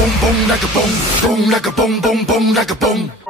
boom, boom, like a boom, boom, like a boom, boom, boom, like a boom.